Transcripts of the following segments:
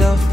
Self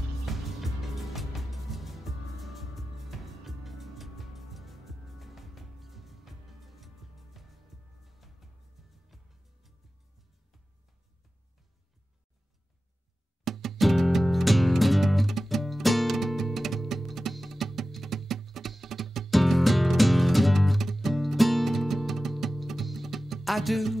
do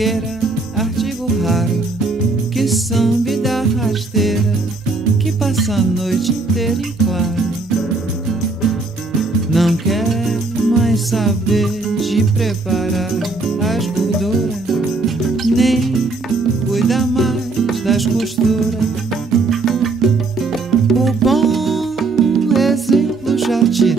hoguera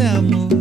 amo.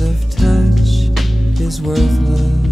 Of touch is worthless.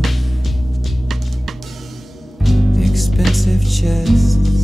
Expensive chests,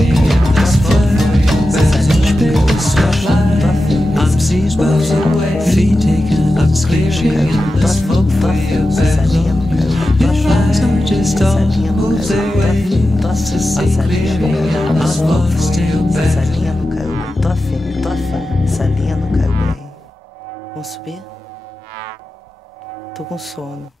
sono.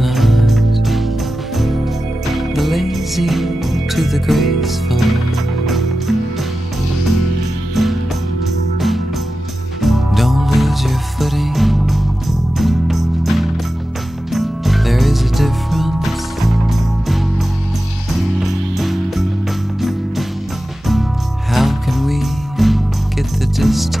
to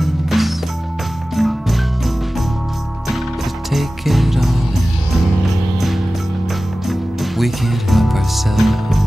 take it all in. We can't help ourselves.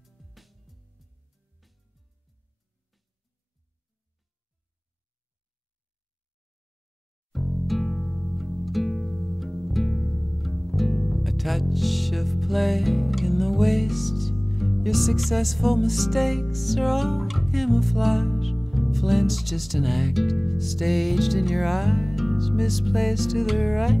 Successful mistakes are all camouflage. Flint's just an act staged in your eyes, misplaced to the right,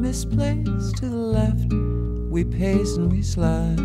misplaced to the left. We pace and we slide.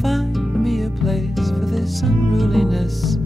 Find me a place for this unruliness,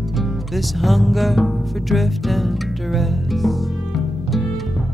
this hunger for drift and duress.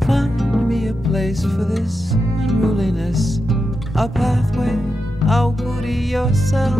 Find me a place for this unruliness, a pathway. I'll goody yourself.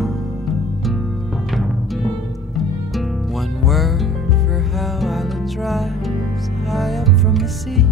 One word for how islands rise high up from the sea.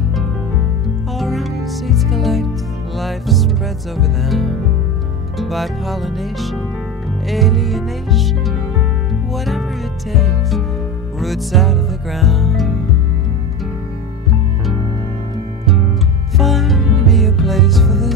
All round seeds collect, life spreads over them by pollination, alienation, whatever it takes, roots out of the ground.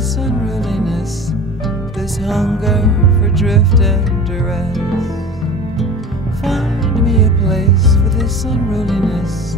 This unruliness, this hunger for drift and duress. Find me a place for this unruliness,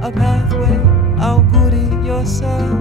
a pathway, I'll goody yourself.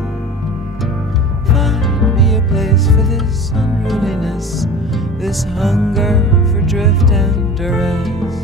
Find me a place for this unruliness, this hunger for drift and duress.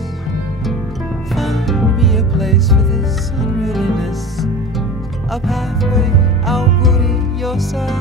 Find me a place for this unruliness, a pathway, I'll goody yourself.